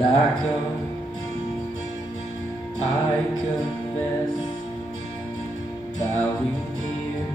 I come, I confess, bowing here,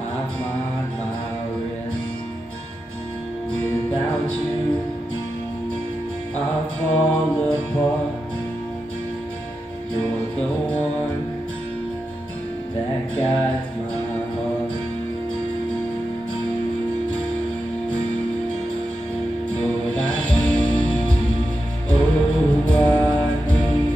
I find my rest. Without you, I fall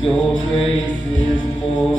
your grace is more.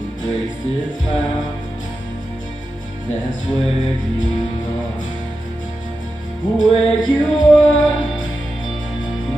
Your grace is found. That's where you are. Where you are,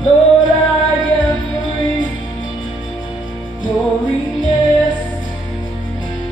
Lord, I am free. Holiness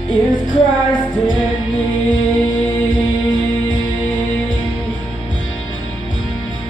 is Christ in me.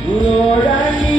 Lord, I need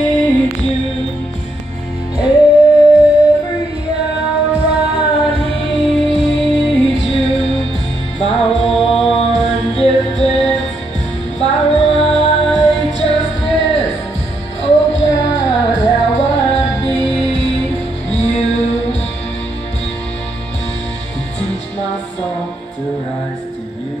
my song to rise to you.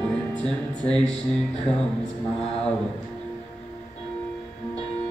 When temptation comes my way.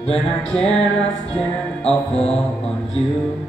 When I cannot stand, I'll fall on you.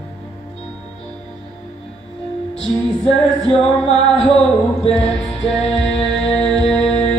Jesus, you're my hope and stay.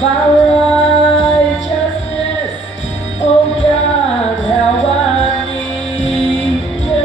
My righteousness. Oh God, how I need you.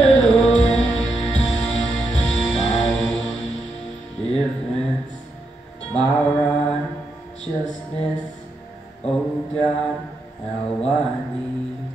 My my righteousness. Oh God, how I need.